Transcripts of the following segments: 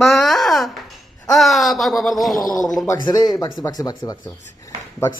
মা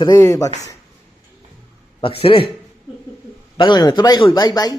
রে রে রে বাই বাই বাই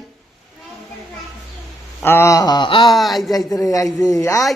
আই রে আই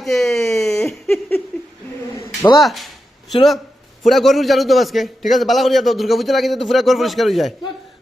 বাবা শুনো পুরা ঘর জানো তো আজকে ঠিক আছে বালা করিয়া তো দুর্গা পূজার আগে তো পুরা ঘর পরিষ্কার হয়ে যায়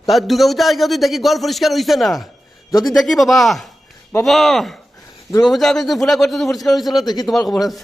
তার দুর্গা পূজার আগে যদি দেখি ঘর পরিষ্কার হয়েছে না যদি দেখি বাবা বাবা দুর্গা পূজার আগে যদি পুরা ঘর পরিষ্কার হয়েছে না দেখি তোমার খবর আছে।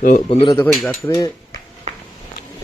তো বন্ধুরা দেখুন রাত্রে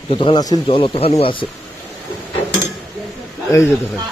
যতক্ষণ আছিল জল অতখানো আছে। এই যে দেখেন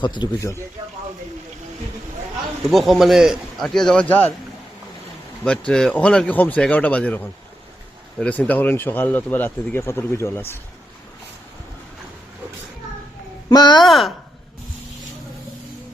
কতটুকু জল। তবু কম মানে আটিয়া যাওয়া যার বাট ওখানে আর কি কমছে এগারোটা বাজে ওখান এটা চিন্তা করেন সকাল অথবা রাতের দিকে কতটুকু জল আছে। মা!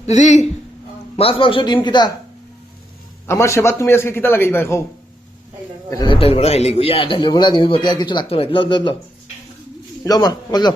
দিদি মাছ মাংস ডিম কিতা আমার সেবাত তুমি আজকে কিতা লাগাই ভাই কও এটা ডাইল বড়া খাইলে ইয়া ডাইল বড়া নিবি বতে কিছু লাগতো না ল ল ল মা ল